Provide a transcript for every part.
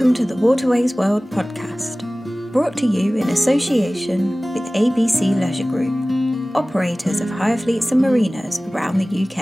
Welcome to the Waterways World podcast, brought to you in association with ABC Leisure Group, operators of hire fleets and marinas around the UK.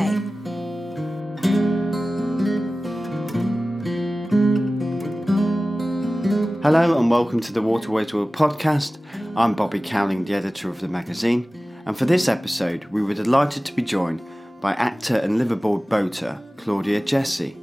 Hello and welcome to the Waterways World podcast. I'm Bobby Cowling, the editor of the magazine, and for this episode, we were delighted to be joined by actor and liveaboard boater Claudia Jessie.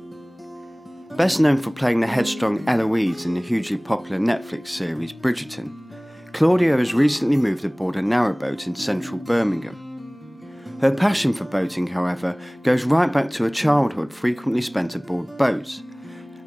Best known for playing the headstrong Eloise in the hugely popular Netflix series Bridgerton, Claudia has recently moved aboard a narrowboat in central Birmingham. Her passion for boating, however, goes right back to her childhood frequently spent aboard boats,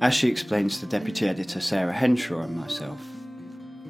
as she explains to Deputy Editor Sarah Henshaw and myself.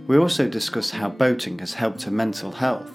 We also discuss how boating has helped her mental health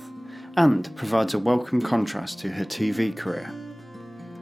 and provides a welcome contrast to her TV career.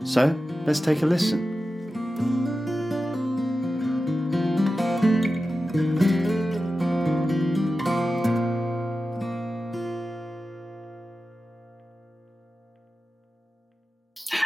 So, let's take a listen.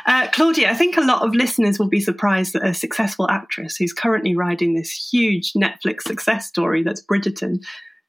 Uh, Claudia, I think a lot of listeners will be surprised that a successful actress who's currently riding this huge Netflix success story that's Bridgerton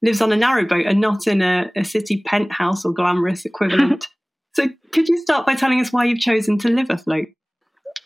lives on a narrowboat and not in a, a city penthouse or glamorous equivalent. so, could you start by telling us why you've chosen to live afloat?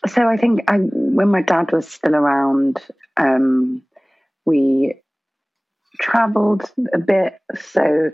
So, I think I, when my dad was still around, um, we travelled a bit. So,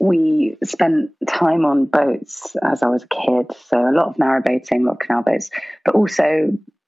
we spent time on boats as I was a kid. So, a lot of narrowboating, a lot of canal boats, but also,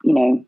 you know,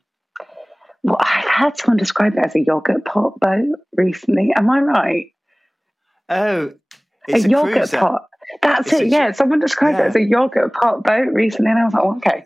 well, I've had someone describe it as a yogurt pot boat recently. Am I right? Oh, a, a yogurt cruiser. pot. That's it's it. yeah, someone described yeah. it as a yogurt pot boat recently, and I was like, oh, okay.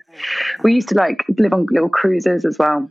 We used to like live on little cruises as well.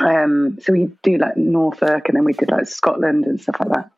Um, so we do like Norfolk, and then we did like Scotland and stuff like that.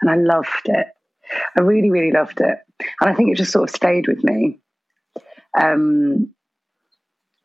And I loved it. I really, really loved it, and I think it just sort of stayed with me. Um,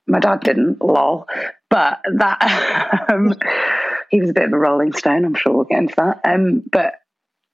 my dad didn't, lol, but that um, he was a bit of a rolling stone. I'm sure we'll get into that. Um, but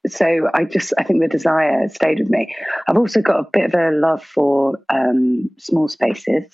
so I just I think the desire stayed with me. I've also got a bit of a love for um, small spaces.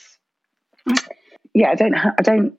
Yeah, I don't ha- I don't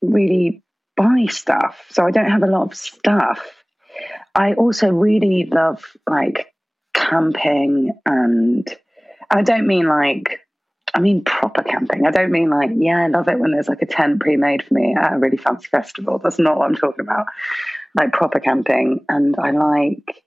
really buy stuff, so I don't have a lot of stuff. I also really love like camping, and I don't mean like I mean proper camping. I don't mean like yeah, I love it when there's like a tent pre-made for me at a really fancy festival. That's not what I'm talking about like proper camping, and I like.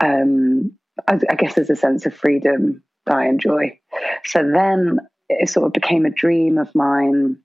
Um, I, I guess there's a sense of freedom that I enjoy. So then it sort of became a dream of mine.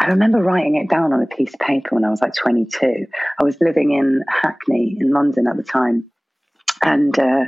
I remember writing it down on a piece of paper when I was like 22. I was living in Hackney in London at the time. And uh,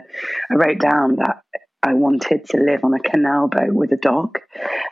I wrote down that I wanted to live on a canal boat with a dog.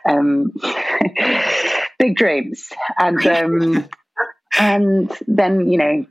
Um, big dreams. And, um, and then, you know,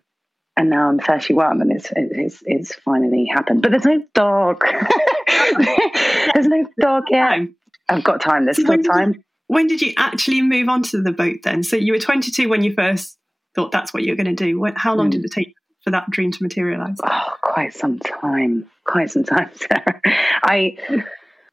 and now I'm 31 and it's, it's, it's finally happened. But there's no dog. there's no dog yet. I've got time. There's still time. When did you actually move onto the boat then? So you were 22 when you first thought that's what you were going to do. How long mm. did it take for that dream to materialize? Oh, quite some time. Quite some time, Sarah. I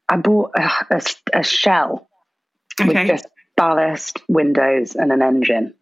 I bought a, a, a shell okay. with just ballast, windows, and an engine.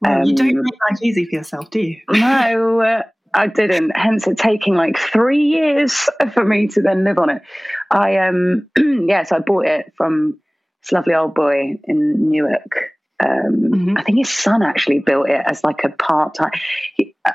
Well, um, you don't um, make life easy for yourself, do you? no, uh, I didn't. Hence, it taking like three years for me to then live on it. I um, yes, I bought it from this lovely old boy in Newark. Um, mm-hmm. I think his son actually built it as like a part time.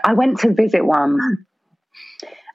I went to visit one.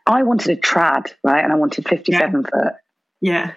I wanted a trad, right, and I wanted fifty-seven yeah. foot. Yeah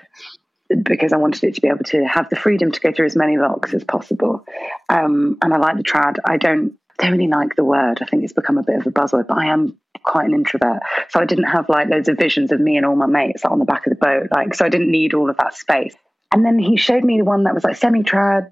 because I wanted it to be able to have the freedom to go through as many locks as possible. Um, and I like the trad. I don't don't really like the word. I think it's become a bit of a buzzword, but I am quite an introvert. So I didn't have like loads of visions of me and all my mates on the back of the boat. Like, so I didn't need all of that space. And then he showed me the one that was like semi trad,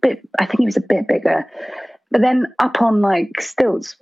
bit, I think he was a bit bigger. But then up on like stilts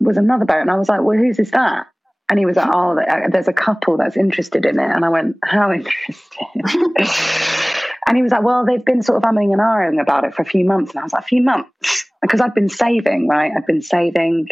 was another boat. And I was like, well, whose is that? And he was like, "Oh, uh, there's a couple that's interested in it." And I went, "How interested?" and he was like, "Well, they've been sort of umming and ahhing about it for a few months." And I was like, "A few months?" Because I've been saving, right? I've been saving,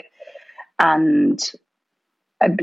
and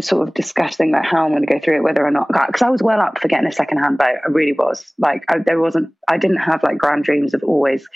sort of discussing like how I'm going to go through it, whether or not because I was well up for getting a secondhand boat. I really was. Like, I, there wasn't. I didn't have like grand dreams of always,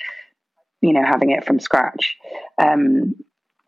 you know, having it from scratch. Um,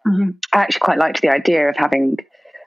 mm-hmm. I actually quite liked the idea of having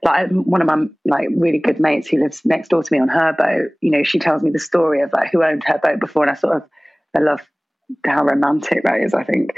like one of my like really good mates who lives next door to me on her boat. You know, she tells me the story of like who owned her boat before, and I sort of I love how romantic that is. I think.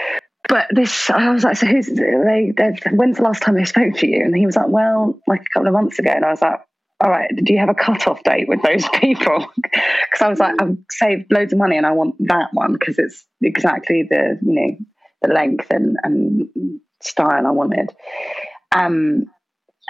But this, I was like, so who's they? When's the last time they spoke to you? And he was like, well, like a couple of months ago. And I was like, all right, do you have a cut-off date with those people? Because I was like, I've saved loads of money and I want that one because it's exactly the you know the length and, and style I wanted. Um,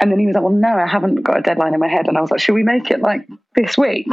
and then he was like, well, no, I haven't got a deadline in my head. And I was like, should we make it like this week?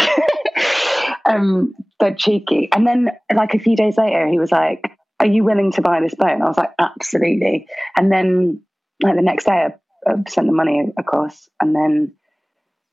um, dead cheeky. And then like a few days later, he was like, are you willing to buy this boat? And I was like, absolutely. And then like the next day, I, I sent the money across, and then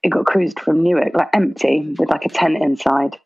it got cruised from Newark, like empty with like a tent inside.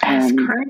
That's um, great.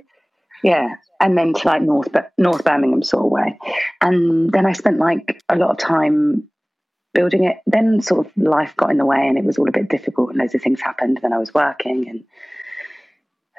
Yeah, and then to like North North Birmingham sort of way, and then I spent like a lot of time building it. Then sort of life got in the way, and it was all a bit difficult, and loads of things happened. Then I was working, and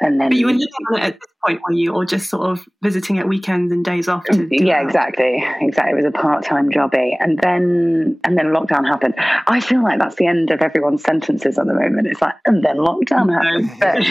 and then but you were living on it at this point, were you, or just sort of visiting at weekends and days off? yeah, that? exactly, exactly. It was a part-time jobby, and then and then lockdown happened. I feel like that's the end of everyone's sentences at the moment. It's like, and then lockdown happened. But,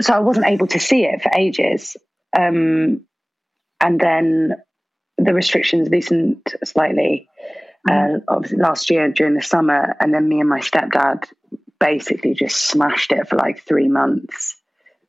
so I wasn't able to see it for ages, um, and then the restrictions loosened slightly. Uh, obviously, last year during the summer, and then me and my stepdad basically just smashed it for like three months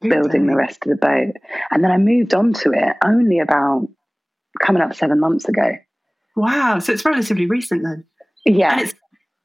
building the rest of the boat. And then I moved on to it only about coming up seven months ago. Wow. So it's relatively recent then. Yeah. And it's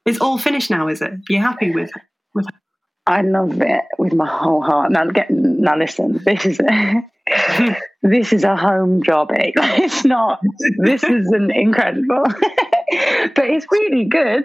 it's all finished now, is it? You're happy with with I love it with my whole heart. Now get now listen, this is this is a home job. It's not this isn't incredible. but it's really good.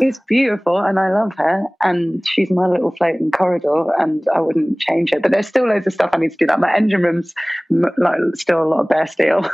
it's beautiful, and I love her. And she's my little floating corridor, and I wouldn't change her. But there's still loads of stuff I need to do. Like my engine room's like still a lot of bare steel,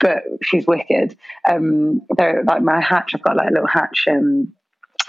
but she's wicked. Um, like my hatch, I've got like a little hatch. Um,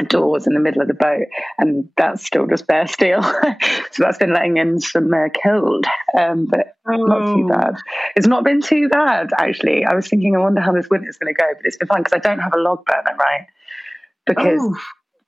doors in the middle of the boat, and that's still just bare steel. so that's been letting in some uh, cold, um, but oh. not too oh. bad. It's not been too bad actually. I was thinking, I wonder how this winter's going to go, but it's been fine because I don't have a log burner, right? Because oh.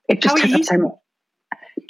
it just took up so much.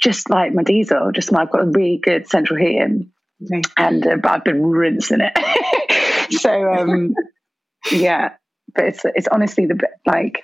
Just like my diesel, just my, I've got a really good central heating, okay. and uh, I've been rinsing it. so um, yeah, but it's it's honestly the like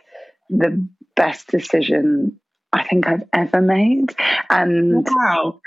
the best decision I think I've ever made. And wow.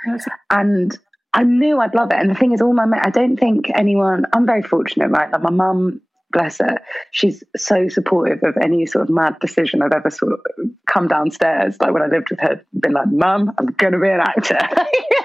and I knew I'd love it. And the thing is, all my I don't think anyone. I'm very fortunate, right? Like my mum, bless her, she's so supportive of any sort of mad decision I've ever sort of come downstairs. Like when I lived with her, been like, "Mum, I'm going to be an actor."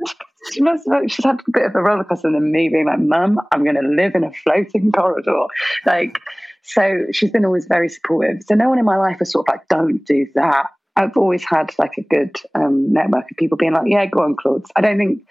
she must have. She's had a bit of a roller coaster than me being like, "Mum, I'm going to live in a floating corridor." Like so she's been always very supportive. So no one in my life was sort of like, don't do that. I've always had like a good um, network of people being like, yeah, go on, Claude. I don't think,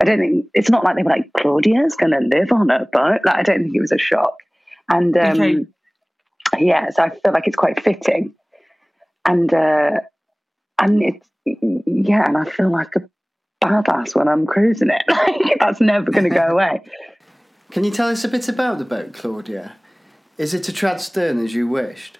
I don't think, it's not like they were like, Claudia's going to live on a boat. Like, I don't think it was a shock. And um, okay. yeah, so I feel like it's quite fitting. And, uh, and it's, yeah, and I feel like a badass when I'm cruising it. Like, that's never going to go away. Can you tell us a bit about the boat, Claudia? Is it a trad stern as you wished?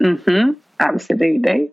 Mm-hmm. Absolutely.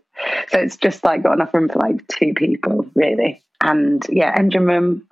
So it's just like got enough room for like two people, really. And yeah, engine room.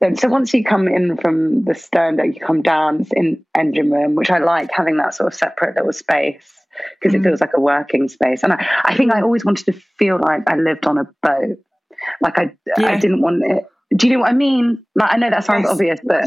Then So once you come in from the stern that you come down, in engine room, which I like having that sort of separate little space because mm. it feels like a working space. And I, I think I always wanted to feel like I lived on a boat. Like I, yeah. I didn't want it do you know what I mean? Like, I know that sounds yes. obvious, but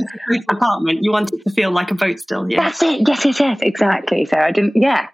apartment, you want it to feel like a boat still. Yeah, that's it. Yes, yes, yes, exactly. So I didn't. Yeah,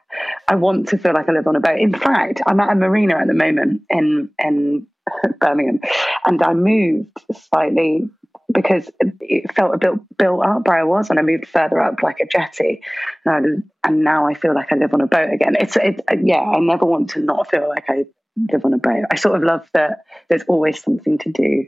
I want to feel like I live on a boat. In fact, I'm at a marina at the moment in in Birmingham, and I moved slightly because it felt a bit built up where I was, and I moved further up like a jetty, and, I, and now I feel like I live on a boat again. It's it, yeah. I never want to not feel like I live on a boat. I sort of love that there's always something to do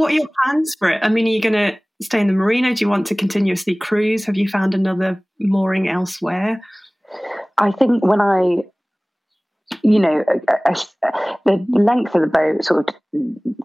what are your plans for it? I mean, are you going to stay in the marina? Do you want to continuously cruise? Have you found another mooring elsewhere? I think when I, you know, a, a, the length of the boat sort of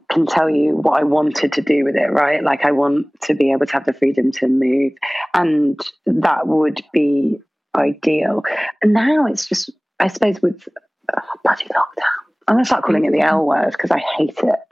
can tell you what I wanted to do with it, right? Like I want to be able to have the freedom to move, and that would be ideal. And now it's just, I suppose, with oh, bloody lockdown. I'm going to start calling it the L word because I hate it.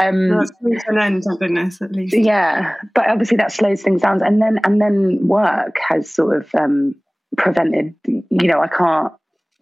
um, well, it's an end, thank goodness, at least. Yeah, but obviously that slows things down, and then and then work has sort of um, prevented. You know, I can't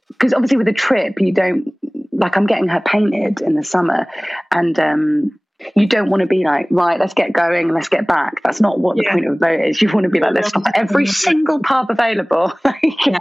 because obviously with a trip you don't like. I'm getting her painted in the summer, and um, you don't want to be like, right, let's get going, let's get back. That's not what the yeah. point of a boat is. You want to be like, let's stop every single pub available. yeah.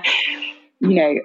You know,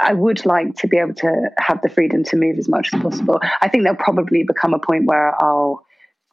I would like to be able to have the freedom to move as much as possible. I think there'll probably become a point where I'll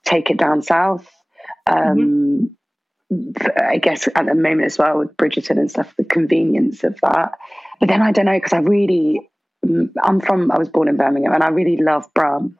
take it down south. Um, mm-hmm. I guess at the moment as well with Bridgerton and stuff, the convenience of that. But then I don't know because I really, mm, I'm from, I was born in Birmingham and I really love Brum.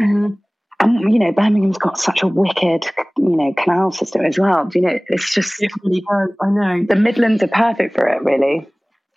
Mm-hmm. And you know, Birmingham's got such a wicked, you know, canal system as well. Do you know? It's just, really I know the Midlands are perfect for it, really.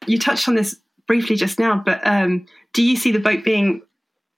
You touched on this briefly just now, but um, do you see the boat being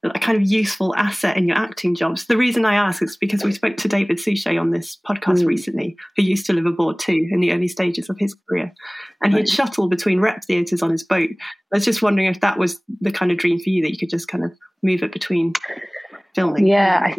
a kind of useful asset in your acting jobs? The reason I ask is because we spoke to David Suchet on this podcast mm. recently, who used to live aboard too in the early stages of his career. And right. he'd shuttle between rep theatres on his boat. I was just wondering if that was the kind of dream for you that you could just kind of move it between filming. Yeah, I,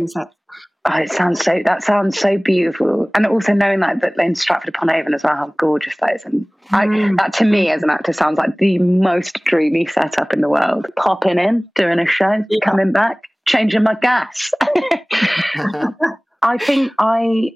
Oh, it sounds so. That sounds so beautiful, and also knowing like that in Stratford upon Avon as well, how gorgeous that is, and mm. I, that to me as an actor sounds like the most dreamy setup in the world. Popping in, doing a show, yeah. coming back, changing my gas. I think I.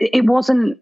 It wasn't.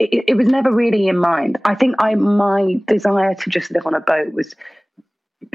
It, it was never really in mind. I think I my desire to just live on a boat was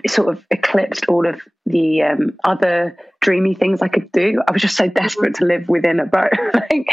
sort of eclipsed all of the um, other dreamy things I could do. I was just so desperate to live within a boat. like,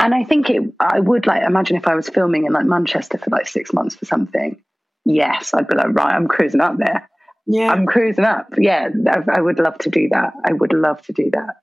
and I think it, I would like imagine if I was filming in like Manchester for like six months for something. Yes, I'd be like, right, I'm cruising up there. Yeah, I'm cruising up. Yeah, I, I would love to do that. I would love to do that.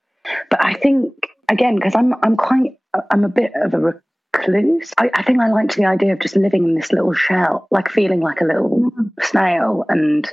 But I think again, because I'm, I'm quite, I'm a bit of a recluse. I, I, think I liked the idea of just living in this little shell, like feeling like a little mm. snail and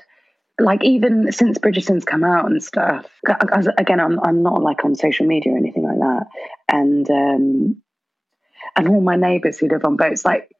like even since Bridgerton's come out and stuff. Again, I'm I'm not like on social media or anything like that, and um, and all my neighbours who live on boats, like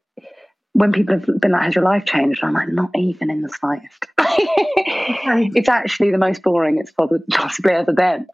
when people have been like, "Has your life changed?" I'm like, not even in the slightest. it's actually the most boring it's possibly ever been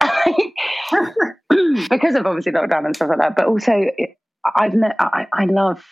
because of obviously lockdown and stuff like that. But also, I've I, I love,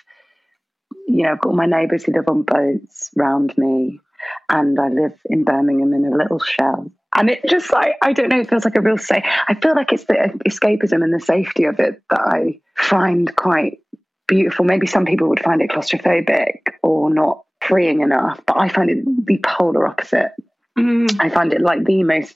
you know, I've got all my neighbours who live on boats round me, and I live in Birmingham in a little shell. And it just like I don't know, it feels like a real safe. I feel like it's the escapism and the safety of it that I find quite beautiful. Maybe some people would find it claustrophobic or not freeing enough, but I find it the polar opposite. Mm. I find it like the most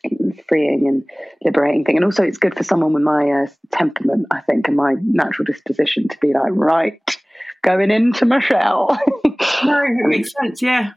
freeing and liberating thing. And also, it's good for someone with my uh, temperament, I think, and my natural disposition to be like, right, going into my shell. no, it makes sense. Yeah.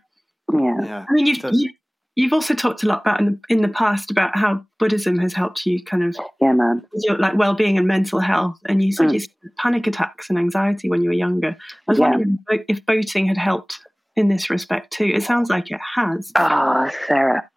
Yeah. yeah I mean, you've, you, you've also talked a lot about in the, in the past about how Buddhism has helped you kind of yeah, man, your like well-being and mental health. And you said mm. you had panic attacks and anxiety when you were younger. I was yeah. wondering if boating had helped in this respect too. It sounds like it has. Oh, Sarah,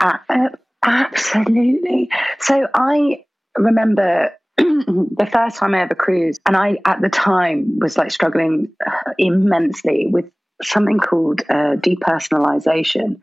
absolutely. So I remember the first time I ever cruised, and I at the time was like struggling uh, immensely with something called uh, depersonalization.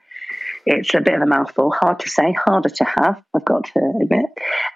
It's a bit of a mouthful, hard to say, harder to have, I've got to admit.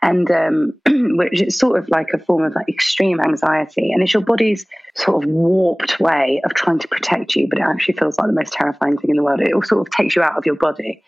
And um, which is sort of like a form of like extreme anxiety. And it's your body's sort of warped way of trying to protect you, but it actually feels like the most terrifying thing in the world. It all sort of takes you out of your body.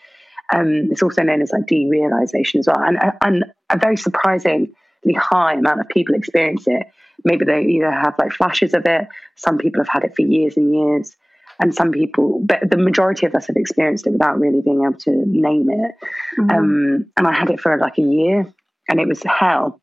Um, it's also known as like derealization as well. And, uh, and a very surprisingly high amount of people experience it. Maybe they either have like flashes of it, some people have had it for years and years and some people, but the majority of us have experienced it without really being able to name it. Mm-hmm. Um, and I had it for like a year, and it was hell.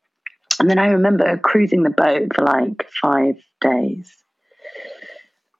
And then I remember cruising the boat for like five days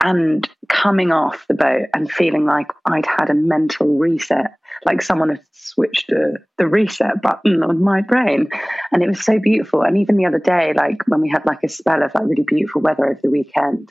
and coming off the boat and feeling like I'd had a mental reset, like someone had switched the, the reset button on my brain. And it was so beautiful. And even the other day, like when we had like a spell of like really beautiful weather over the weekend,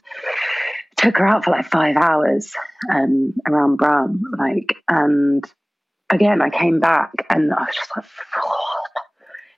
took her out for like five hours um, around Brum. like, and again, I came back and I was just like,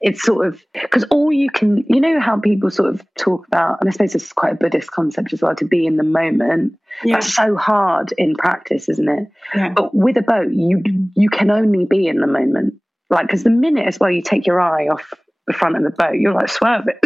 it's sort of because all you can you know how people sort of talk about and i suppose this is quite a buddhist concept as well to be in the moment yeah. that's so hard in practice isn't it yeah. but with a boat you you can only be in the moment like because the minute as well you take your eye off the front of the boat you're like swerve it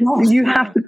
you have to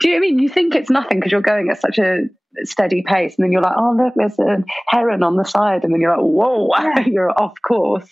do you know I mean you think it's nothing because you're going at such a steady pace and then you're like oh look there's a heron on the side and then you're like whoa yeah. you're off course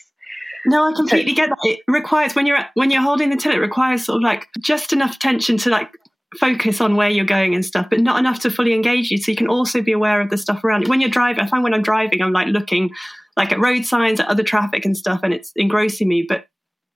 no, I completely get that. It requires when you're when you're holding the till, it requires sort of like just enough attention to like focus on where you're going and stuff, but not enough to fully engage you. So you can also be aware of the stuff around you. When you're driving, I find when I'm driving, I'm like looking like at road signs, at other traffic and stuff, and it's engrossing me. But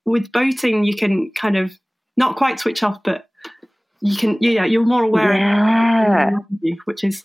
with boating, you can kind of not quite switch off, but you can, yeah, you're more aware, yeah. You, which is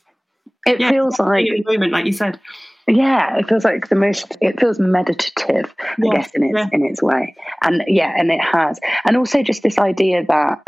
it yeah, feels like the moment, like you said. Yeah, it feels like the most. It feels meditative, I guess, in its yeah. in its way, and yeah, and it has, and also just this idea that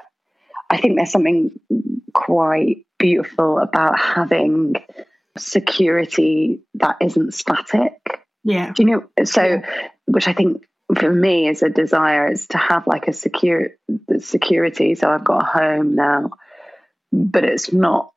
I think there's something quite beautiful about having security that isn't static. Yeah, do you know? So, yeah. which I think for me is a desire is to have like a secure security. So I've got a home now, but it's not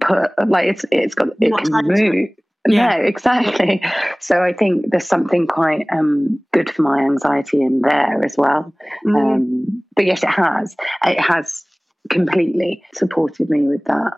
put like it's it's got it can move yeah. No, exactly. So I think there's something quite um, good for my anxiety in there as well. Mm. Um, but yes, it has. It has completely supported me with that.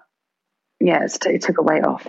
Yeah, it took a weight off.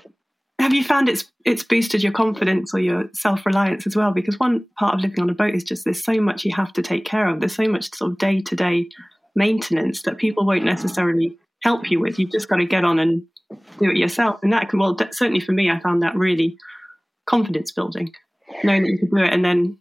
Have you found it's it's boosted your confidence or your self reliance as well? Because one part of living on a boat is just there's so much you have to take care of. There's so much sort of day to day maintenance that people won't necessarily help you with. You've just got to get on and do it yourself. And that can, well, certainly for me, I found that really confidence building, knowing that you could do it and then,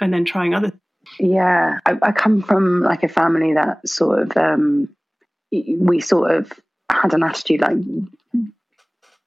and then trying other. Yeah, I, I come from like a family that sort of, um, we sort of had an attitude like,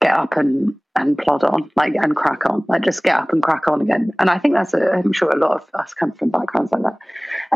get up and and plod on, like and crack on, like just get up and crack on again. And I think that's a, I'm sure a lot of us come from backgrounds like that.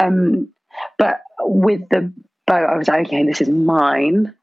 Um, but with the boat, I was like, okay, this is mine.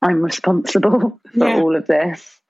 I'm responsible for yeah. all of this.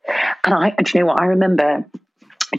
And I, and you know what? I remember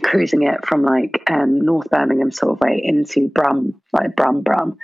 cruising it from like um, North Birmingham sort of way into Brum, like Brum Brum.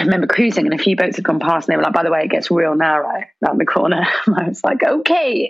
I remember cruising and a few boats had gone past and they were like, by the way, it gets real narrow around the corner. And I was like, okay.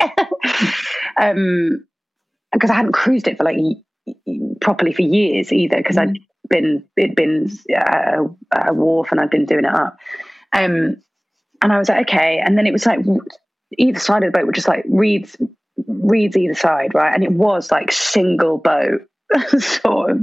um, because I hadn't cruised it for like properly for years either because mm. I'd been, it'd been a, a wharf and I'd been doing it up. Um, and I was like, okay. And then it was like either side of the boat were just like reeds reeds either side, right? And it was like single boat sort of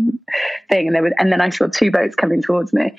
thing. And there was and then I saw two boats coming towards me.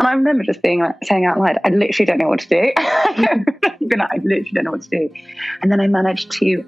And I remember just being like saying out loud, I literally don't know what to do. I literally don't know what to do. And then I managed to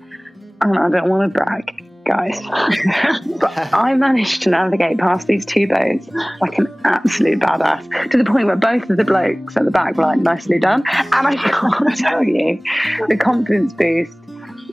I don't, I don't want to brag, guys. but I managed to navigate past these two boats like an absolute badass to the point where both of the blokes at the back were like, nicely done. And I can't tell you the confidence boost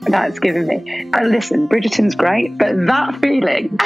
that's given me. And listen, Bridgerton's great, but that feeling,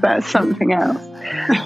that's something else.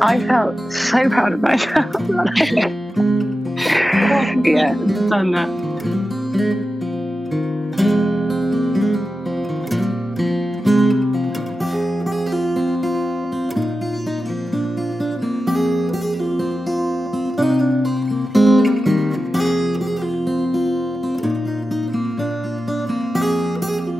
I felt so proud of myself. yeah. Done that.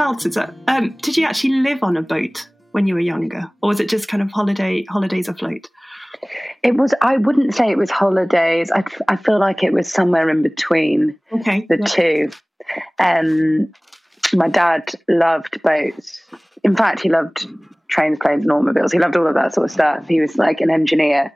Childhood, um, did you actually live on a boat when you were younger, or was it just kind of holiday holidays afloat? It was. I wouldn't say it was holidays. I, I feel like it was somewhere in between okay, the yeah. two. Um, my dad loved boats. In fact, he loved trains, planes, and automobiles. He loved all of that sort of stuff. He was like an engineer,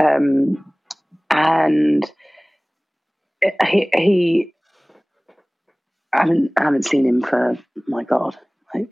um, and he he I haven't I haven't seen him for my god, like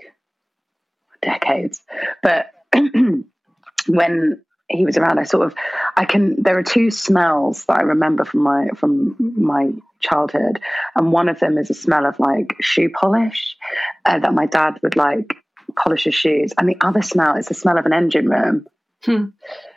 decades. But when he was around, I sort of I can. There are two smells that I remember from my from my childhood, and one of them is a smell of like shoe polish uh, that my dad would like polish his shoes, and the other smell is the smell of an engine room. Hmm.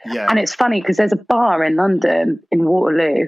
Yeah. And it's funny because there's a bar in London in Waterloo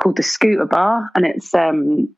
called the Scooter Bar, and it's um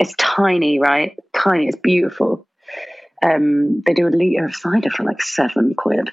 it's tiny, right? Tiny. It's beautiful. Um, they do a litre of cider for like seven quid.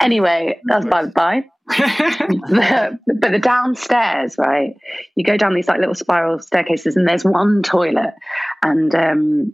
Anyway, that's by the by. but the downstairs, right? You go down these like little spiral staircases, and there's one toilet, and um,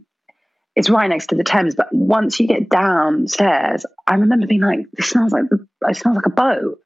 it's right next to the Thames. But once you get downstairs, I remember being like, "This smells like the, it smells like a boat.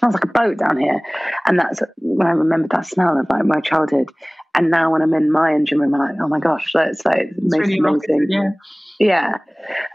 Smells like a boat down here." And that's when I remember that smell of like my childhood. And now when I'm in my engine room, I'm like, "Oh my gosh, that's like it's most really amazing." Yeah, yeah.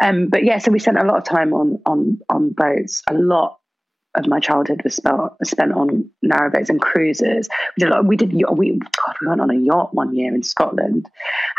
Um, but yeah, so we spent a lot of time on on on boats. A lot of my childhood was spent, spent on narrowboats and cruises. We did a lot. We did. We God, we went on a yacht one year in Scotland,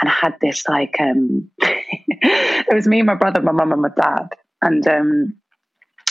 and had this like. Um, it was me, my brother, my mum, and my dad, and um,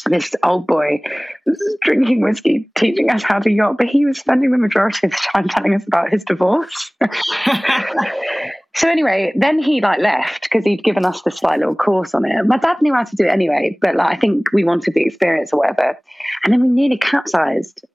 this old boy was drinking whiskey, teaching us how to yacht, but he was spending the majority of the time telling us about his divorce. so anyway, then he like left because he'd given us this like little course on it. My dad knew how to do it anyway, but like I think we wanted the experience or whatever. And then we nearly capsized.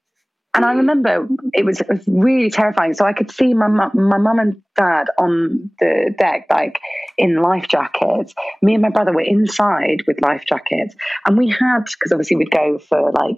And I remember it was, it was really terrifying. So I could see my my mum and dad on the deck, like in life jackets. Me and my brother were inside with life jackets, and we had because obviously we'd go for like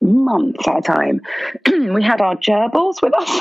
months at a time. we had our gerbils with us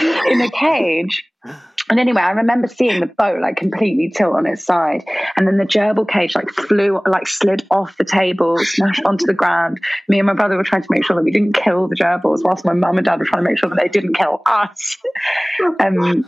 in a cage. And anyway, I remember seeing the boat like completely tilt on its side, and then the gerbil cage like flew, like slid off the table, smashed onto the ground. Me and my brother were trying to make sure that we didn't kill the gerbils, whilst my mum and dad were trying to make sure that they didn't kill us. um,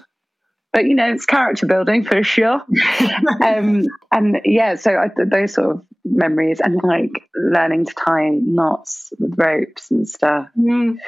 but you know, it's character building for sure. um, and yeah, so I, those sort of memories, and like learning to tie knots with ropes and stuff. Mm.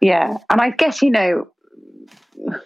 Yeah, and I guess you know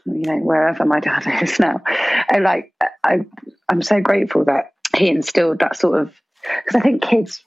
you know, wherever my dad is now. I like, I, I'm so grateful that he instilled that sort of, because I think kids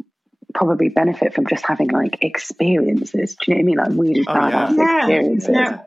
probably benefit from just having like experiences. Do you know what I mean? Like really badass oh, yeah. experiences. Yeah.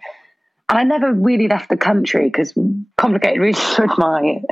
And I never really left the country because complicated reasons with my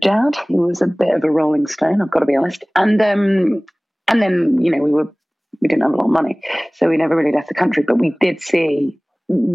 dad. He was a bit of a rolling stone, I've got to be honest. And um, and then you know we were we didn't have a lot of money, so we never really left the country. But we did see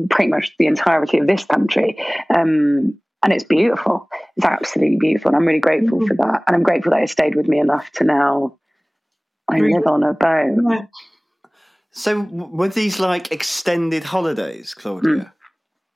pretty much the entirety of this country. Um, and it's beautiful. It's absolutely beautiful. And I'm really grateful mm-hmm. for that. And I'm grateful that it stayed with me enough to now I live on a boat. So were these like extended holidays, Claudia? Mm.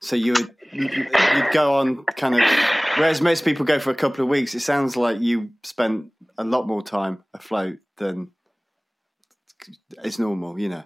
So you would you'd go on kind of whereas most people go for a couple of weeks, it sounds like you spent a lot more time afloat than is normal, you know.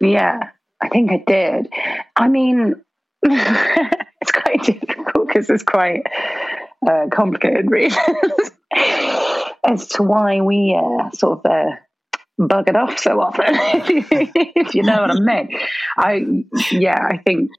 Yeah. I think I did. I mean, it's quite difficult because it's quite uh, complicated reasons as to why we uh, sort of uh, buggered off so often, if you know what I mean. I, yeah, I think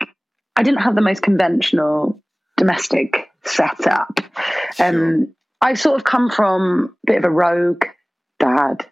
I didn't have the most conventional domestic setup. Sure. Um, I sort of come from a bit of a rogue dad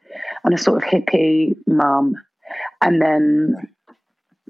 and a sort of hippie mum. And then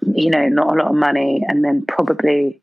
you know, not a lot of money, and then probably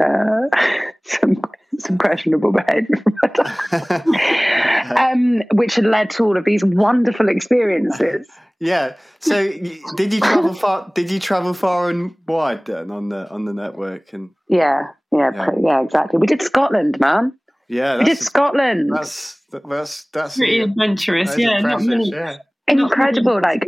uh, some some questionable behaviour um, which had led to all of these wonderful experiences. Yeah. So, did you travel far? Did you travel far and wide then on the on the network? And yeah, yeah, yeah, yeah exactly. We did Scotland, man. Yeah, we did Scotland. That's that's that's pretty adventurous. Yeah, not many. Yeah. Incredible, like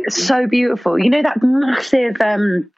so beautiful. You know that massive um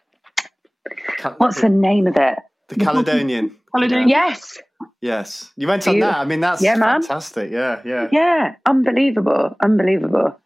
What's the name of it? The Caledonian. Caledonian. Yes. Yes. You went on that. I mean, that's yeah, fantastic. Yeah, yeah. Yeah, unbelievable. Unbelievable.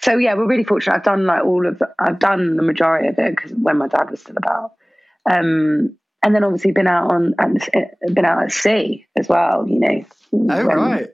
So yeah, we're really fortunate. I've done like all of, the, I've done the majority of it because when my dad was still about, um, and then obviously been out on, been out at sea as well. You know. Oh when, right.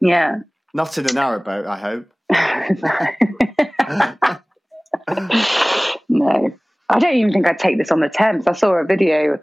Yeah. Not in a narrowboat, I hope. no. I don't even think I'd take this on the Thames. I saw a video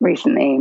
recently.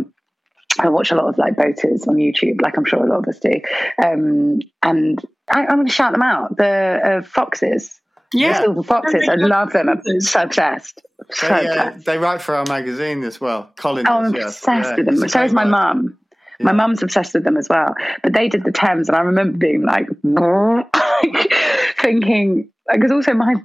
I watch a lot of like boaters on YouTube, like I'm sure a lot of us do. Um, and I, am going to shout them out. The uh, foxes. Yeah, the silver foxes. I love them. I'm so obsessed. So they, uh, they write for our magazine as well. Colin. Oh, I'm yes. obsessed yeah, with them. So is my mum. Yeah. My mum's obsessed with them as well. But they did the Thames, and I remember being like, thinking, because also my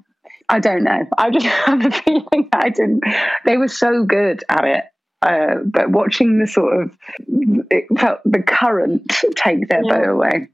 I don't know. I just have a feeling I didn't. They were so good at it. Uh, but watching the sort of it felt the current take their yeah. boat away.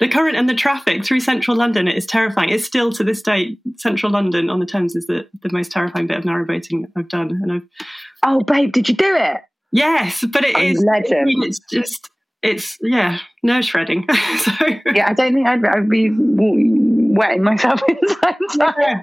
the current and the traffic through central London is terrifying. It's still to this day, central London on the Thames is the, the most terrifying bit of narrow boating I've done. And I've Oh babe, did you do it? Yes, but it is legend. I mean, it's just it's yeah, nerve shredding. so Yeah, I don't think I'd, I'd be wetting myself inside. Yeah.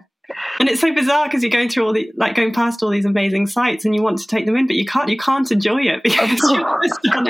And it's so bizarre because you're going through all the like going past all these amazing sights and you want to take them in, but you can't you can't enjoy it because you're just on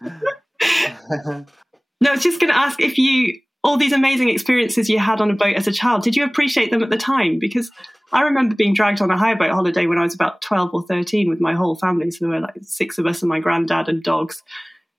edge. No, I was just going to ask if you, all these amazing experiences you had on a boat as a child, did you appreciate them at the time? Because I remember being dragged on a hire boat holiday when I was about 12 or 13 with my whole family. So there were like six of us and my granddad and dogs.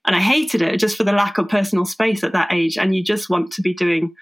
And I hated it just for the lack of personal space at that age. And you just want to be doing,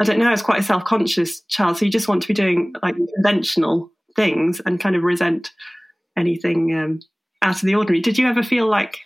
I don't know, I was quite a self conscious child. So you just want to be doing like conventional things and kind of resent anything um, out of the ordinary. Did you ever feel like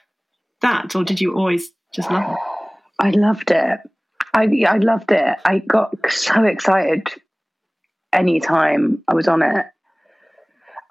that? Or did you always just love it? I loved it. I I loved it. I got so excited anytime I was on it.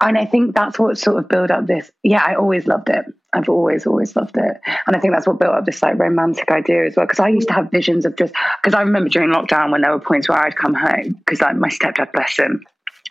And I think that's what sort of built up this. Yeah, I always loved it. I've always, always loved it. And I think that's what built up this like romantic idea as well. Because I used to have visions of just, because I remember during lockdown when there were points where I'd come home, because like my stepdad, bless him,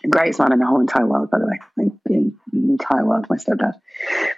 greatest man in the whole entire world, by the way, like, in the entire world, my stepdad.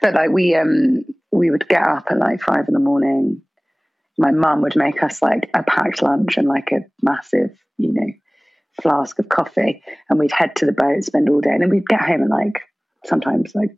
But like we, um, we would get up at like five in the morning, my mum would make us like a packed lunch and like a massive, you know, flask of coffee, and we'd head to the boat, spend all day, and then we'd get home at like sometimes like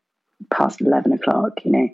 past eleven o'clock, you know,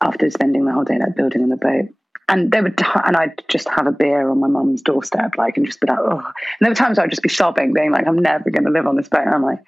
after spending the whole day like building on the boat. And they would, and I'd just have a beer on my mum's doorstep, like, and just be like, oh. And there were times I'd just be sobbing, being like, I'm never going to live on this boat. am I'm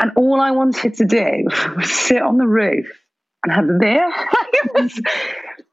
and all I wanted to do was sit on the roof and have a beer.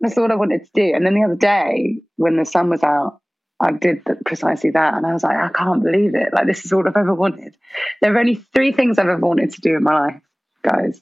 That's all I wanted to do. And then the other day, when the sun was out, I did precisely that. And I was like, I can't believe it. Like, this is all I've ever wanted. There are only three things I've ever wanted to do in my life, guys.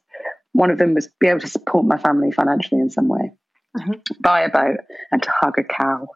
One of them was be able to support my family financially in some way, uh-huh. buy a boat, and to hug a cow.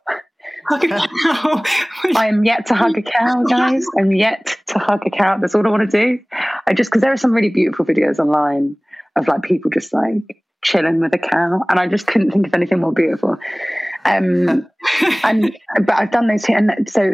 Hug a cow. I am yet to hug a cow, guys. I'm yet to hug a cow. That's all I want to do. I just, because there are some really beautiful videos online of like people just like chilling with a cow, and I just couldn't think of anything more beautiful. Um, and but I've done those, and so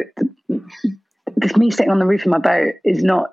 this me sitting on the roof of my boat is not.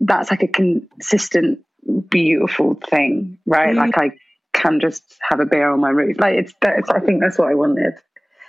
That's like a consistent, beautiful thing, right? Mm. Like I can just have a beer on my roof. Like it's, it's I think that's what I wanted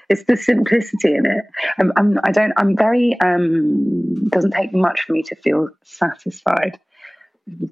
it's the simplicity in it. I'm, I'm I don't I'm very um doesn't take much for me to feel satisfied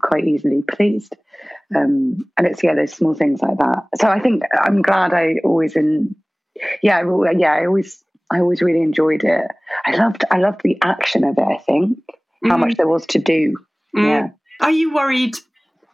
quite easily pleased. Um, and it's yeah, those small things like that. So I think I'm glad I always in yeah yeah I always I always really enjoyed it. I loved I loved the action of it. I think how mm. much there was to do. Mm. Yeah. Are you worried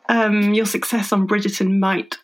um, your success on Bridgerton might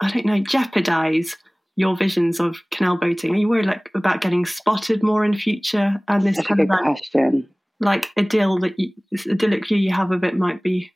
I don't know jeopardize your visions of canal boating? Are you worried like about getting spotted more in future? And this That's kind a good of like, question like a deal that you, idyllic view you have of it might be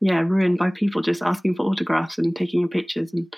yeah ruined by people just asking for autographs and taking your pictures and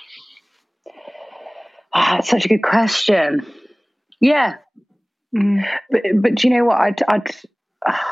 oh, that's such a good question yeah mm. but but do you know what i'd i'd uh,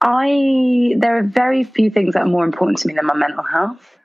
I there are very few things that are more important to me than my mental health.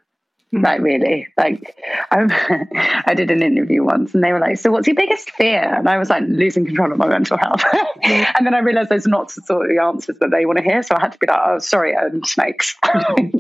Like really, like I, I did an interview once, and they were like, "So, what's your biggest fear?" And I was like, "Losing control of my mental health." and then I realized those are not the sort of answers that they want to hear. So I had to be like, "Oh, sorry, um, snakes."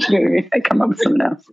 they come up with something else.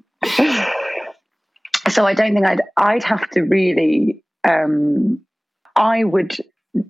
so I don't think I'd I'd have to really. Um, I would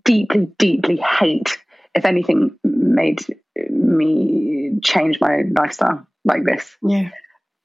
deeply, deeply hate if anything made me change my lifestyle like this. Yeah.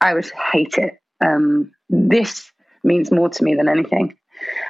I would hate it. Um, this means more to me than anything.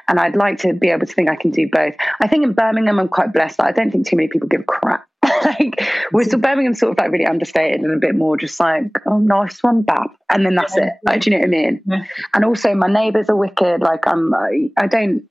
And I'd like to be able to think I can do both. I think in Birmingham, I'm quite blessed. I don't think too many people give a crap. like, we're still Birmingham sort of like really understated and a bit more just like, oh, nice one, bap. And then that's it. Like, do you know what I mean? Yeah. And also, my neighbours are wicked. Like, I'm, I, I don't,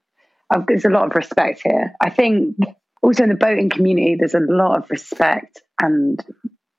I've, there's a lot of respect here. I think also in the boating community, there's a lot of respect and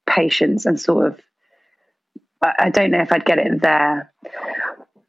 patience and sort of I don't know if I'd get it there.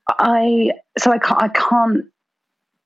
I so I can't I can't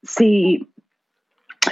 see.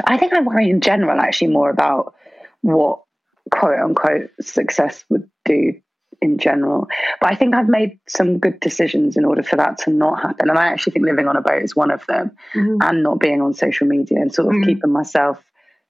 I think I worry in general actually more about what quote unquote success would do in general. But I think I've made some good decisions in order for that to not happen. And I actually think living on a boat is one of them, mm-hmm. and not being on social media and sort of mm-hmm. keeping myself.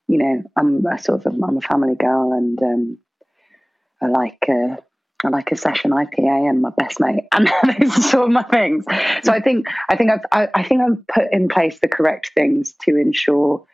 You know, I'm a sort of a, I'm a family girl, and um, I like. Uh, I like a session IPA and my best mate, and those are sort of my things. So I think I think I've I, I think I've put in place the correct things to ensure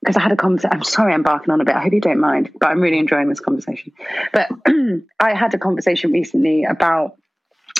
because I had a conversation. I'm sorry I'm barking on a bit. I hope you don't mind, but I'm really enjoying this conversation. But I had a conversation recently about.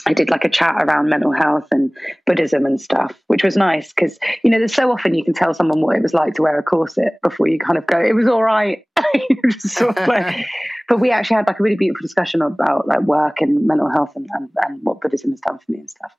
I did like a chat around mental health and Buddhism and stuff, which was nice because you know there's so often you can tell someone what it was like to wear a corset before you kind of go, it was all right. sort of like, but we actually had like a really beautiful discussion about like work and mental health and, and, and what Buddhism has done for me and stuff.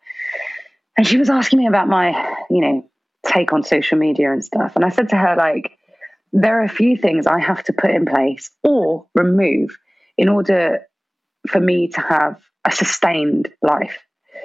And she was asking me about my, you know, take on social media and stuff. And I said to her, like, there are a few things I have to put in place or remove in order for me to have a sustained life.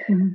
Mm-hmm.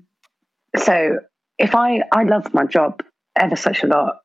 So if I I love my job ever such a lot,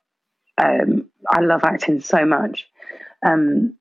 um, I love acting so much, um,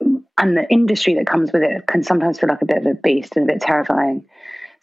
and the industry that comes with it can sometimes feel like a bit of a beast and a bit terrifying.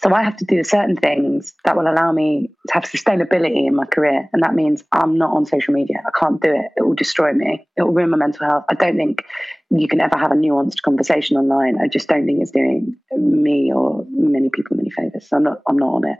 So I have to do certain things that will allow me to have sustainability in my career. And that means I'm not on social media. I can't do it. It will destroy me. It will ruin my mental health. I don't think you can ever have a nuanced conversation online. I just don't think it's doing me or many people many favors. So I'm not I'm not on it.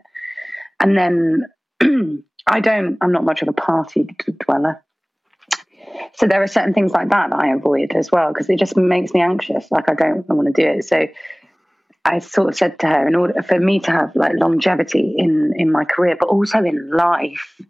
And then I don't I'm not much of a party dweller. So there are certain things like that that I avoid as well because it just makes me anxious. Like I don't I want to do it. So I sort of said to her, in order for me to have like longevity in in my career, but also in life,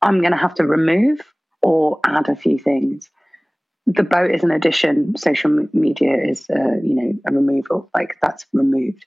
I'm going to have to remove or add a few things. The boat is an addition. Social media is, uh, you know, a removal. Like that's removed.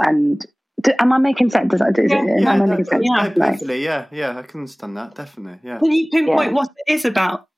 And do, am I making sense? Does, does yeah, it, yeah, am I making sense? Yeah, definitely. Yeah, yeah, I can understand that. Definitely. Yeah. Can you pinpoint yeah. what it is about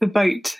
the boat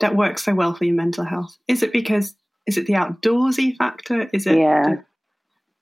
that works so well for your mental health? Is it because is it the outdoorsy factor? Is it yeah.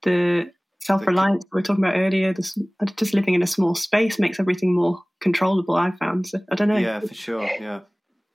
the, the self reliance we were talking about earlier? This, uh, just living in a small space makes everything more controllable. I've found. So, I don't know. Yeah, for sure. Yeah.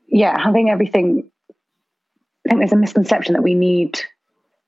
Yeah, having everything. I think there's a misconception that we need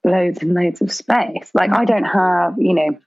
loads and loads of space. Like I don't have, you know,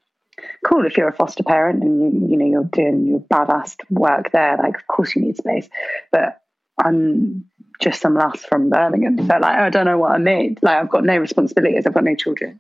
cool if you're a foster parent and you, you know you're doing your badass work there. Like of course you need space, but I'm just some lass from Birmingham. So like I don't know what I need. Like I've got no responsibilities. I've got no children,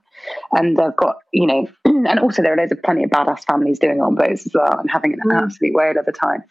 and I've got you know, and also there are loads of plenty of badass families doing it on boats as well and having an mm. absolute whale of a time.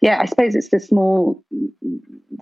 Yeah, I suppose it's the small,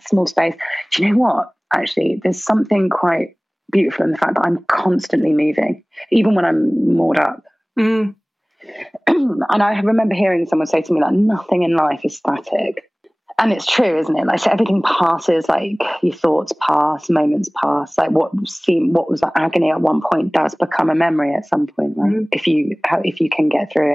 small space. Do you know what? Actually, there's something quite beautiful in the fact that I'm constantly moving, even when I'm moored up. Mm. and I remember hearing someone say to me like, "Nothing in life is static." And it's true, isn't it? Like so everything passes, like your thoughts pass, moments pass. Like what seemed what was like agony at one point does become a memory at some point. Right? Mm. If you if you can get through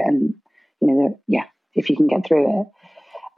it, and you know, the, yeah, if you can get through it.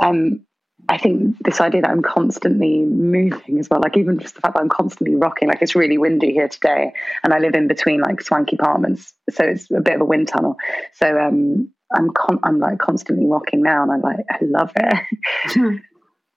Um, I think this idea that I'm constantly moving as well, like even just the fact that I'm constantly rocking, like it's really windy here today, and I live in between like swanky apartments, so it's a bit of a wind tunnel. So um, I'm con- I'm like constantly rocking now, and I'm like I love it.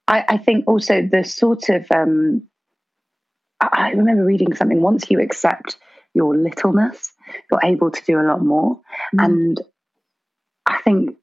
I, I think also the sort of um, I, I remember reading something. Once you accept your littleness, you're able to do a lot more, mm. and I think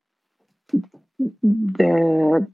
the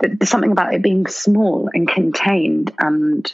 there's something about it being small and contained and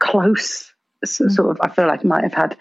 close so, sort of i feel like it might have had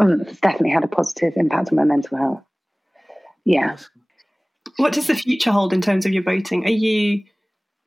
um, definitely had a positive impact on my mental health yeah what does the future hold in terms of your boating? Are you,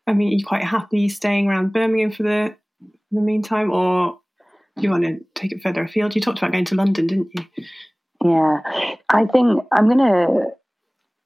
I mean, are you quite happy staying around Birmingham for the, for the meantime, or do you want to take it further afield? You talked about going to London, didn't you? Yeah, I think I'm gonna.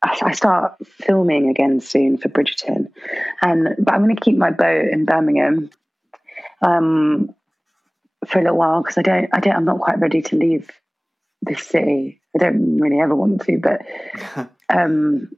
I start filming again soon for Bridgerton, and but I'm going to keep my boat in Birmingham um, for a little while because I don't, I don't, I'm not quite ready to leave this city. I don't really ever want to, but um,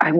I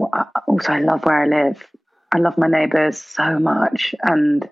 also I love where I live. I love my neighbours so much, and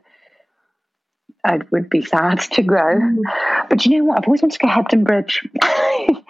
I would be sad to go. Mm. But you know what? I've always wanted to go to Hebden Bridge.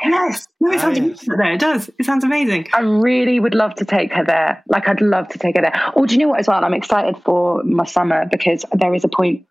yes, no, it sounds amazing. There, it does. It sounds amazing. I really would love to take her there. Like, I'd love to take her there. Or do you know what? As well, I'm excited for my summer because there is a point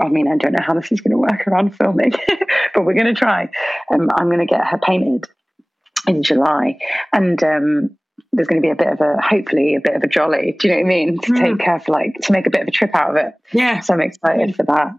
I mean, I don't know how this is going to work around filming, but we're going to try. Um, I'm going to get her painted in July, and um, there's going to be a bit of a, hopefully, a bit of a jolly. Do you know what I mean? To mm. take care for like to make a bit of a trip out of it. Yeah. So I'm excited for that.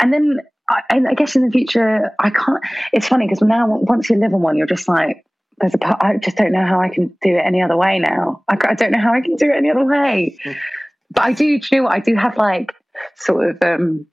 And then I, I guess in the future, I can't. It's funny because now once you live on one, you're just like, there's a part. I just don't know how I can do it any other way now. I, I don't know how I can do it any other way. but I do. Do you know what? I do have like sort of um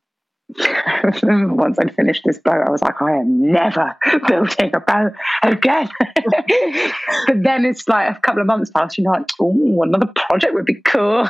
I remember once I'd finished this boat, I was like, I am never building a boat again. but then it's like a couple of months past, you're like, oh, another project would be cool.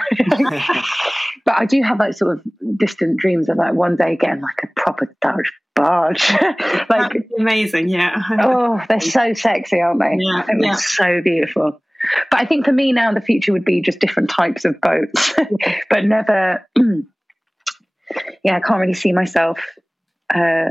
but I do have like sort of distant dreams of like one day getting like a proper Dutch barge. like amazing, yeah. oh, they're so sexy, aren't they? Yeah, yeah. so beautiful. But I think for me now, the future would be just different types of boats, but never yeah, I can't really see myself uh,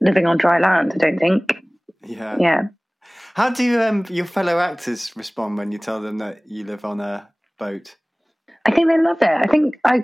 living on dry land. I don't think. Yeah. Yeah. How do um, your fellow actors respond when you tell them that you live on a boat? I think they love it. I think I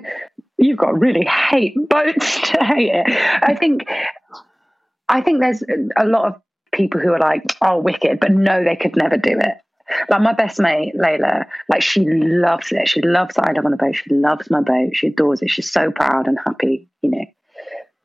you've got to really hate boats to hate it. I think I think there's a lot of people who are like, oh, wicked, but no, they could never do it. Like my best mate, Layla, like she loves it. She loves that I live on a boat. She loves my boat. She adores it. She's so proud and happy, you know.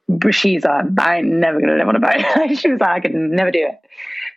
But she's like, I ain't never gonna live on a boat. she was like, I could never do it.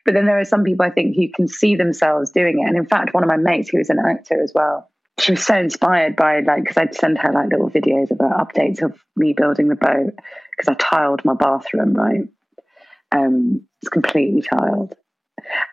But then there are some people I think who can see themselves doing it. And in fact, one of my mates who is an actor as well, she was so inspired by like because I'd send her like little videos of uh, updates of me building the boat because I tiled my bathroom right. Um, it's completely tiled,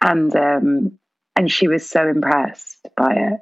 and um, and she was so impressed by it.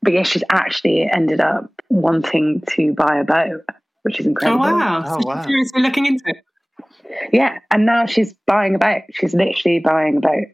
But yeah, she's actually ended up wanting to buy a boat, which is oh, incredible. Oh wow! Oh, wow. seriously looking into it. Yeah, and now she's buying a boat. She's literally buying a boat.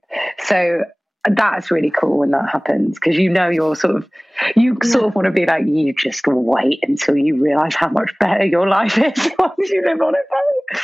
So that's really cool when that happens because you know you're sort of you sort of want to be like you just wait until you realize how much better your life is once you live on a boat.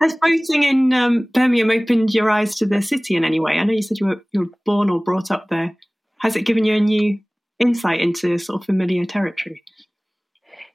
Has boating in um, Birmingham opened your eyes to the city in any way? I know you said you were, you were born or brought up there. Has it given you a new insight into sort of familiar territory?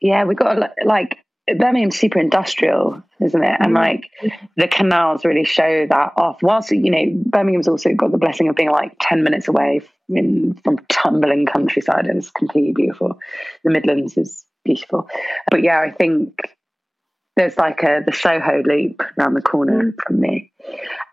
Yeah, we've got like Birmingham's super industrial, isn't it? And mm. like the canals really show that off. Whilst you know, Birmingham's also got the blessing of being like ten minutes away in, from tumbling countryside, and it's completely beautiful. The Midlands is beautiful, but yeah, I think there's like a the Soho loop around the corner mm. from me,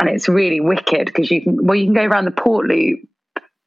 and it's really wicked because you can well you can go around the port loop,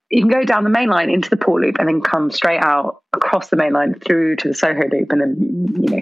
you can go down the main line into the port loop and then come straight out across the main line through to the Soho loop and then you know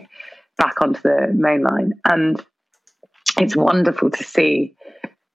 back onto the main line, and it's wonderful to see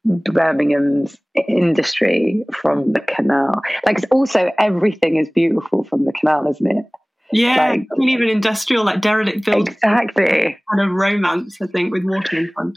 Birmingham's industry from the canal. Like it's also everything is beautiful from the canal, isn't it? Yeah, like, I mean, even industrial, like derelict buildings. Exactly. Kind of romance, I think, with water in front.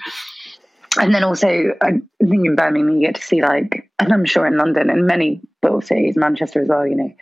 And then also, I think in Birmingham, you get to see, like, and I'm sure in London and many little cities, Manchester as well, you know,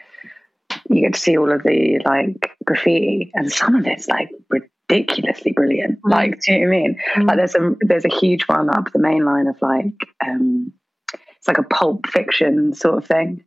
you get to see all of the, like, graffiti. And some of it's, like, ridiculously brilliant. Mm. Like, do you know what I mean? Mm. Like, there's a, there's a huge one up the main line of, like, um, it's like a pulp fiction sort of thing.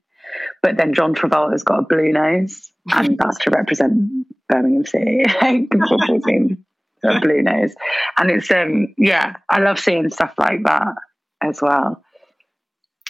But then John Travolta's got a blue nose, and that's to represent Birmingham City, football team, a blue nose. And it's um yeah, I love seeing stuff like that as well.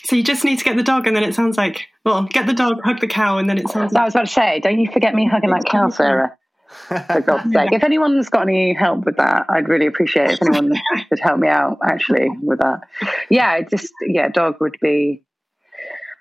So you just need to get the dog, and then it sounds like well, get the dog, hug the cow, and then it sounds. Like, I was about to say, don't you forget me hugging that cow, Sarah. For God's sake. If anyone's got any help with that, I'd really appreciate it. If anyone could help me out actually with that. Yeah, just yeah, dog would be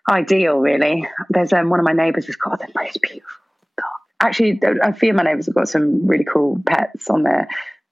ideal, really. There's um, one of my neighbours has got the most beautiful dog. Actually, a few of my neighbours have got some really cool pets on their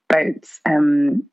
boats, um,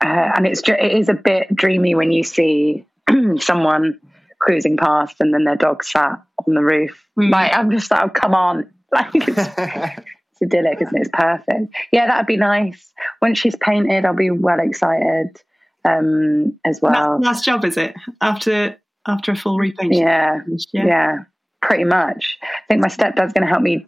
uh, and it's it is a bit dreamy when you see someone cruising past and then their dog sat on the roof. Mm. Like I'm just like, oh, come on, like it's, it's idyllic, isn't it? It's perfect. Yeah, that'd be nice. Once she's painted, I'll be well excited um, as well. Last job is it after after a full repaint. Yeah, yeah, yeah, pretty much. I think my stepdad's going to help me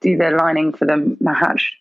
do the lining for the my hatch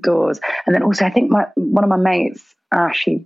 doors, and then also I think my one of my mates, uh, Ash, he,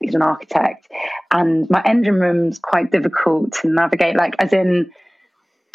he's an architect, and my engine room's quite difficult to navigate. Like, as in,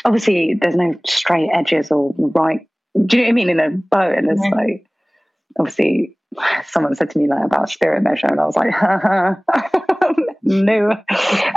obviously, there's no straight edges or right. Do you know what I mean in a boat? And there's yeah. like, obviously, someone said to me like about spirit measure, and I was like, no.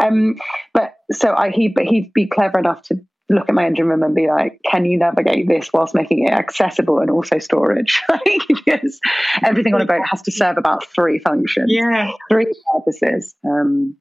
Um, but so I he but he'd be clever enough to look at my engine room and be like, can you navigate this whilst making it accessible and also storage? because everything on a boat has to serve about three functions, yeah, three purposes. Um,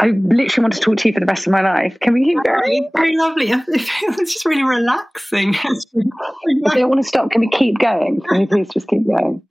I literally want to talk to you for the rest of my life. Can we keep going? Very lovely. It's just really relaxing. I don't want to stop. Can we keep going? Can we please just keep going?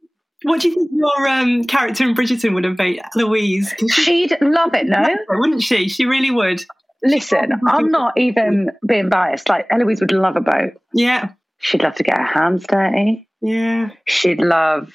What do you think your um, character in Bridgerton would have made, Eloise? She'd love it, no? Wouldn't she? She really would. Listen, I'm not even being biased. Like Eloise would love a boat. Yeah. She'd love to get her hands dirty. Yeah. She'd love.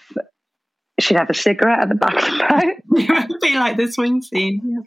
She'd have a cigarette at the back of the boat. it would be like the swing scene. Yeah.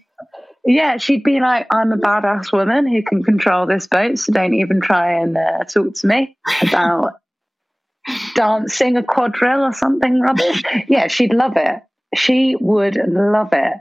Yeah, she'd be like, I'm a badass woman who can control this boat, so don't even try and uh, talk to me about dancing a quadrille or something rubbish. Yeah, she'd love it. She would love it.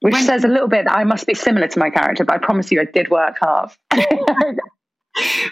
Which when, says a little bit that I must be similar to my character, but I promise you I did work hard.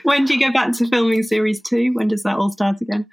when do you go back to filming series two? When does that all start again?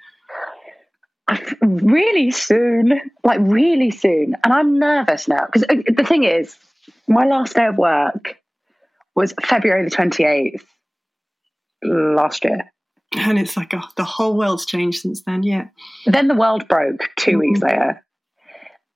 Really soon, like really soon. And I'm nervous now because uh, the thing is, my last day of work was February the 28th last year. And it's like, oh, the whole world's changed since then, yeah. Then the world broke 2 mm-hmm. weeks later.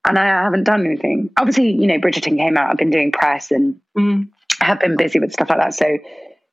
And I haven't done anything. Obviously, you know, Bridgerton came out. I've been doing press and mm. have been busy with stuff like that. So,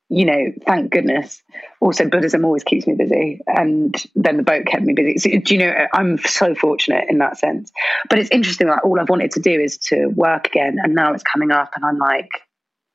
you know, thank goodness. Also, Buddhism always keeps me busy, and then the boat kept me busy. So, do you know? I'm so fortunate in that sense. But it's interesting. Like all I've wanted to do is to work again, and now it's coming up, and I'm like,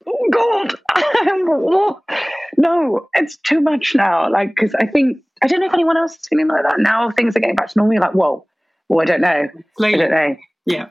oh God, no, it's too much now. Like, because I think I don't know if anyone else is feeling like that now. Things are getting back to normal. You're like, whoa, well, I don't know. I don't know. Yeah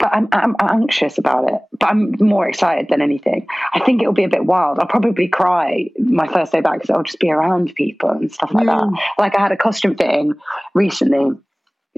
but I'm, I'm anxious about it. But I'm more excited than anything. I think it'll be a bit wild. I'll probably cry my first day back because I'll just be around people and stuff like mm. that. Like I had a costume fitting recently.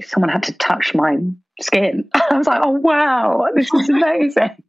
Someone had to touch my skin. I was like, oh wow, this is amazing.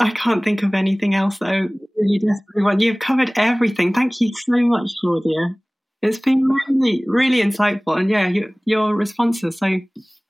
I can't think of anything else though. You desperately want. You've covered everything. Thank you so much, Claudia. It's been really, really insightful, and yeah, your, your responses so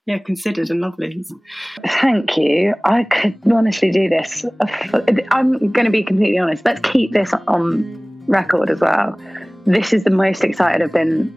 yeah considered and lovely. Thank you. I could honestly do this. I'm going to be completely honest. Let's keep this on record as well. This is the most excited I've been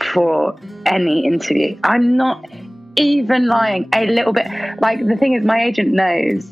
for any interview. I'm not even lying a little bit. Like the thing is, my agent knows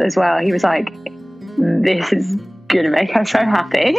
as well. He was like, "This is gonna make her so happy.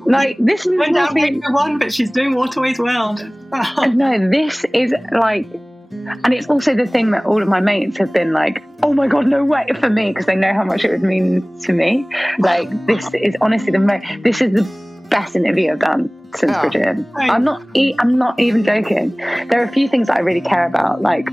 like this is went down be... one, but she's doing Waterways World. no, this is like, and it's also the thing that all of my mates have been like, "Oh my god, no way!" for me because they know how much it would mean to me. Like this is honestly the most. This is the best interview I've done since oh, Bridget. I'm not. E- I'm not even joking. There are a few things that I really care about, like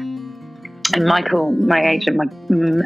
and Michael, my agent, my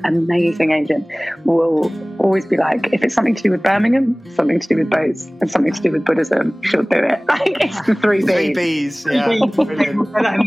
amazing agent, will always be like, if it's something to do with Birmingham, something to do with boats, and something to do with Buddhism, she'll do it. Like it's the three B's. Three B's, yeah. that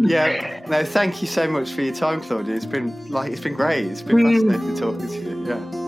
yeah. No, thank you so much for your time, Claudia. It's been like it's been great. It's been mm. fascinating talking to you. Yeah.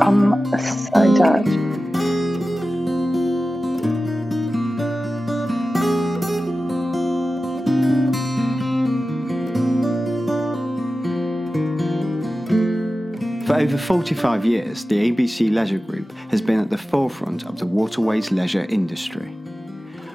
I'm so touched. over 45 years, the ABC Leisure Group has been at the forefront of the waterways leisure industry.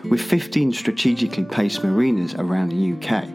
With 15 strategically placed marinas around the UK,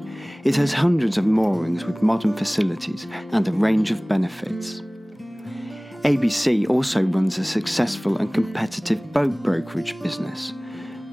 it has hundreds of moorings with modern facilities and a range of benefits. ABC also runs a successful and competitive boat brokerage business.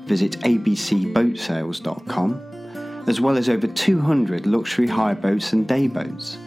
Visit abcboatsales.com, as well as over 200 luxury hire boats and day boats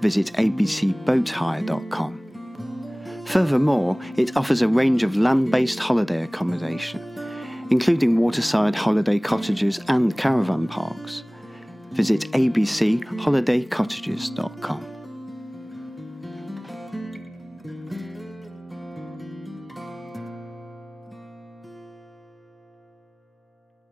visit abcboathire.com. Furthermore, it offers a range of land based holiday accommodation, including waterside holiday cottages and caravan parks. Visit abcholidaycottages.com.